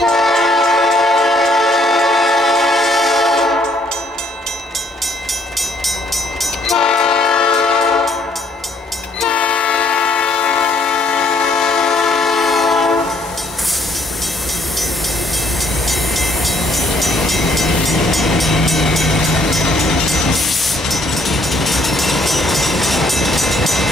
Bye.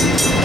you.